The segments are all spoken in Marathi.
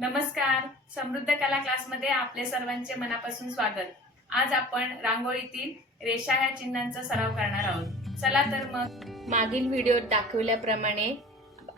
नमस्कार. समृद्ध कला क्लासमध्ये आपले सर्वांचे मनापासून स्वागत. आज आपण रांगोळीतील रेषा ह्या चिन्हांचा सराव करणार आहोत. चला तर मग. मागील व्हिडिओत दाखवल्याप्रमाणे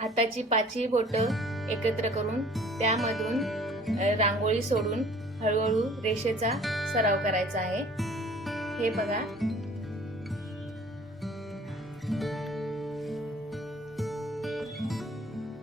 हाताची पाचही बोट एकत्र करून त्यामधून रांगोळी सोडून हळूहळू रेषेचा सराव करायचा आहे. हे बघा.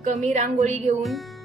कमी रांगोळी घेऊन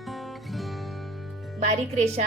बारीक रेषा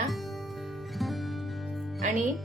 आणि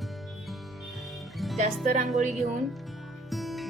जास्त रांगोळी घेऊन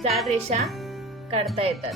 जाड रेषा काढता येतात.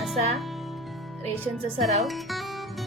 असा रेषांचा सराव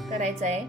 करायचा आहे.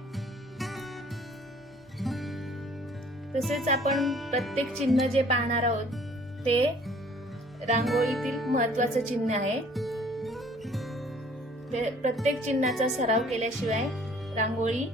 तसेच आपण प्रत्येक चिन्ह जे पाहणार आहोत ते रांगोळीतील महत्वाचं चिन्ह आहे. प्रत्येक चिन्हाचा सराव केल्याशिवाय रांगोळी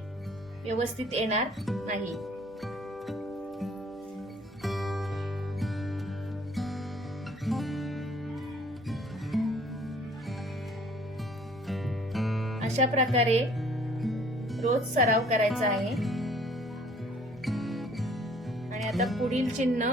व्यवस्थित येणार नाही. अशा प्रकारे रोज सराव करायचा आहे. आणि आता पुढील चिन्ह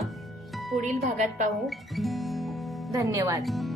पुढील भागात पाहू. धन्यवाद.